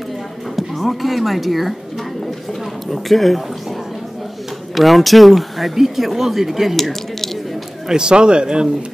Okay, my dear. Okay. Round two. I beat Kit Woolsey to get here. I saw that and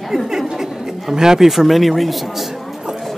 I'm happy for many reasons.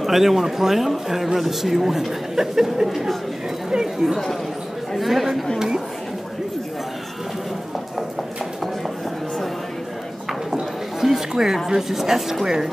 I didn't want to play him and I'd rather see you win. Thank you. Seven points. C squared versus S squared.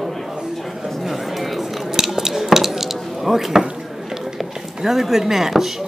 okay. Another good match.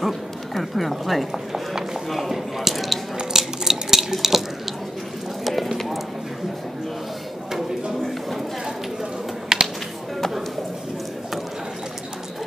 Oh, gotta put it on play.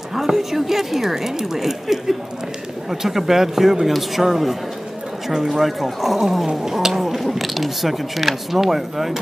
How did you get here anyway? I took a bad cube against Charlie. Charlie Reichel. Oh, oh. In the second chance. No, I, I,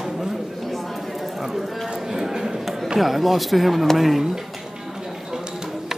yeah, I lost to him in the main.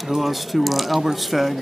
I lost to uh, Albert Steg.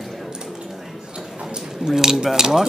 Really bad luck.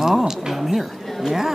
Oh, And I'm here. yeah.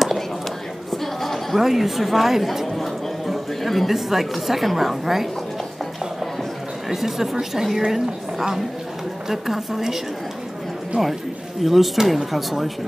Well, you survived. I mean, this is like the second round, right? Is this the first time you're in um, the consolation? No, I, you lose two in the consolation.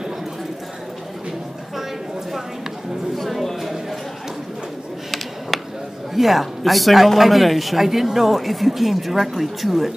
Yeah. It's single I, elimination. I, didn't, I didn't know if you came directly to it.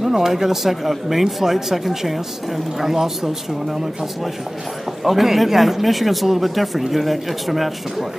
No, no, I got a second uh, main flight, second chance, and I lost those two, and now I'm in consolation. Okay, Mi- Mi- yeah. Mi- Michigan's a little bit different. You get an extra match to play.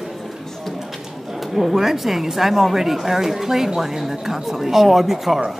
Well, what I'm saying is I'm already, I already played one in the consolation. Oh, I beat Kara.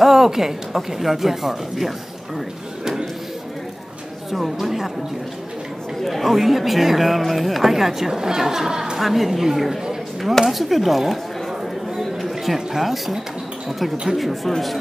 Oh, okay, okay. Yeah, I played yes, Cara. Yes, all right. So what happened here? Oh, you hit me Came there. down and I hit, I yeah. got you. I got you. I'm hitting you here. Well, that's a good double. I can't pass it. I'll take a picture first.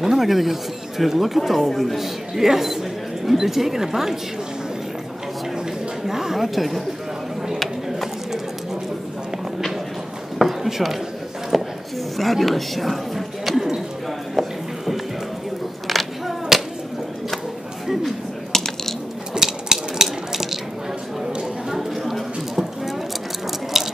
When am I going to get to look at all these? Yes, you've been taking a bunch. Yeah. I'll take it. Good shot. Fabulous shot.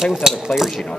Play with other players, you know.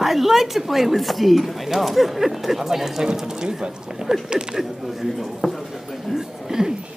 I'd like to play with Steve. I know. I'd like to play with them too, but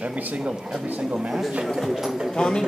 every single every single match. Tommy,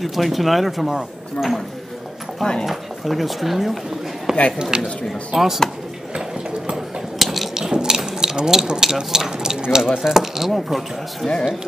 You playing tonight or tomorrow? tomorrow morning. Oh, are they going to stream you? Yeah, I think they're gonna stream us. Awesome. I won't protest. You want that? I won't protest. Yeah, right.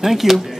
Thank you.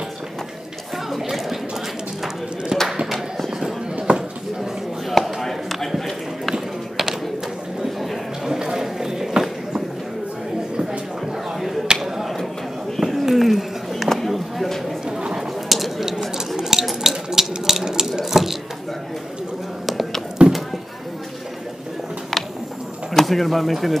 Are you thinking about making it?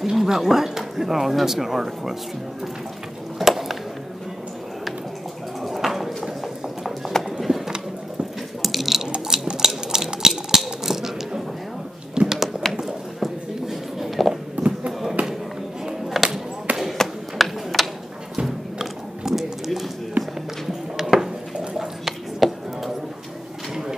Thinking about what? No, I was asking Art a question.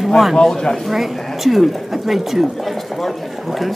Played one. Right? Two. I played two. Okay.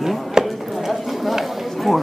Yeah. Four.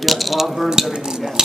Yeah, Bob burns everything down.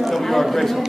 So we are grateful.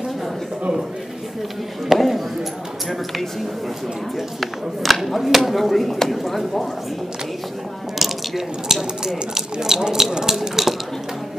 Remember Casey? How do you not know me? You're behind the bar.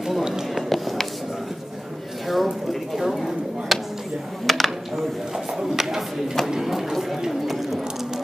Hold on. Carol, Lady Carol?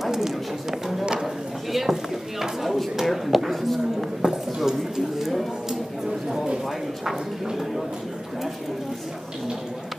I didn't know she's at Philadelphia. I was there in business school. So we were there. It was all inviting each other.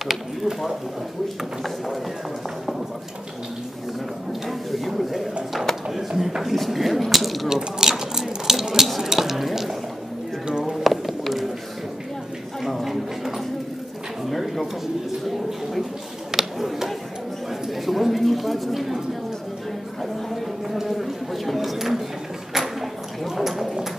So you were part of the tuition.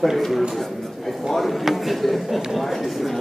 But I thought of you today.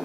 I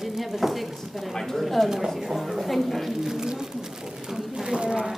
didn't have a six, but I. Oh, no. Thank you. For, uh,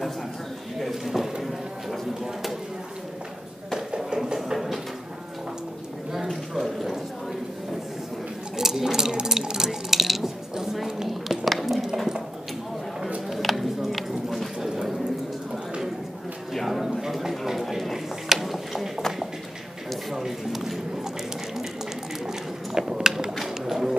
absent. Fifteen years in time, you know, don't mind me.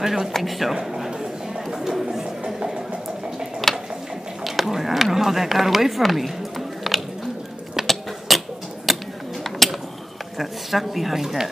I don't think so. Boy, I don't know how that got away from me. Got stuck behind that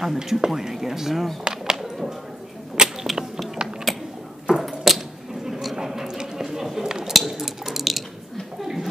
on the two point, I guess. Yeah.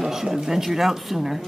I should have ventured out sooner.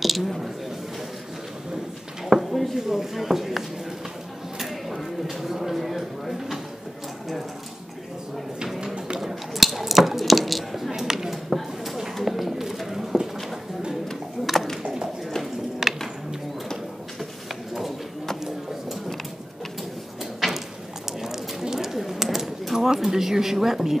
How often does your chouette meet?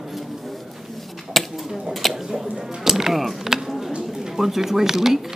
Uh, Once or twice a week?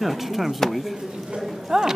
yeah, two times a week. Ah.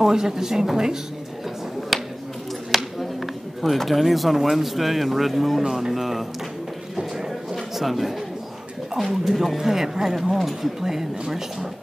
Always at the same place? Play at Denny's on Wednesday and Red Moon on uh, Sunday. Oh, you don't play at private homes, you play in a restaurant.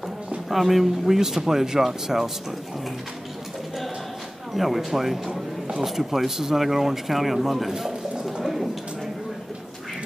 I mean, we used to play at Jock's house, but yeah, we play those two places. And then I go to Orange County on Mondays.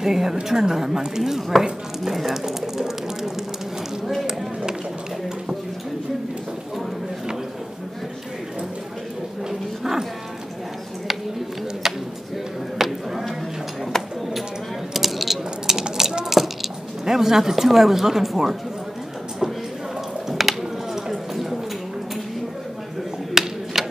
They have a tournament on Monday, right? Yeah. That was not the two I was looking for.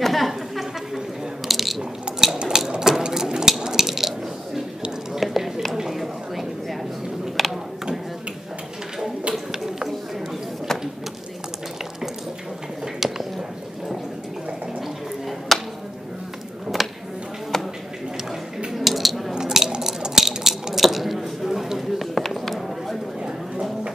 I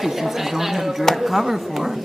since I don't have direct cover for it.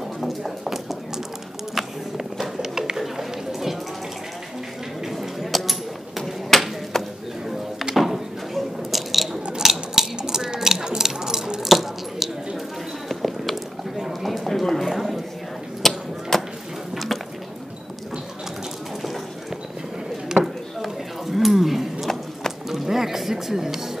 sixes.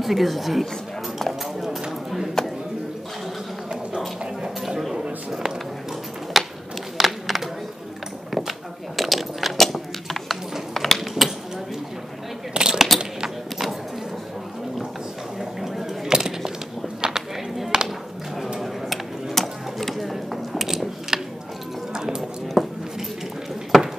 Rodrigues Veiga.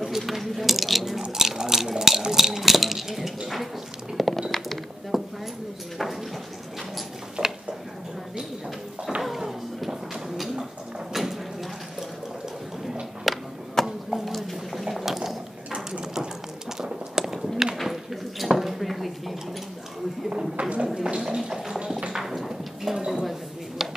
of the President of the United States and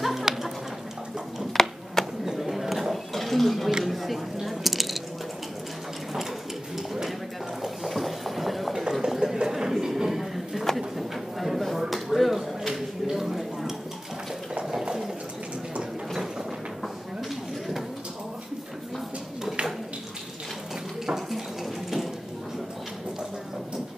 ハハハハ!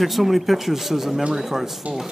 take so many pictures, it says the memory card's full.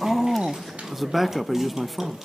oh. As a backup, I use my phone.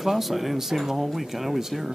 Klaus. I didn't see him the whole week. I know he's here.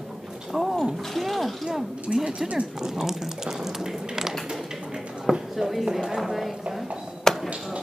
Oh, yeah, yeah. We had dinner. Oh, okay. So anyway, I'm buying lunch. Oh.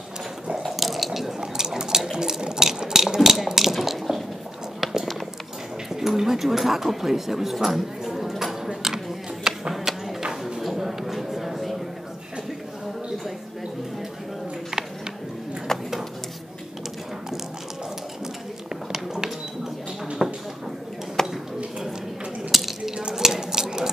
We went to a taco place. That was fun.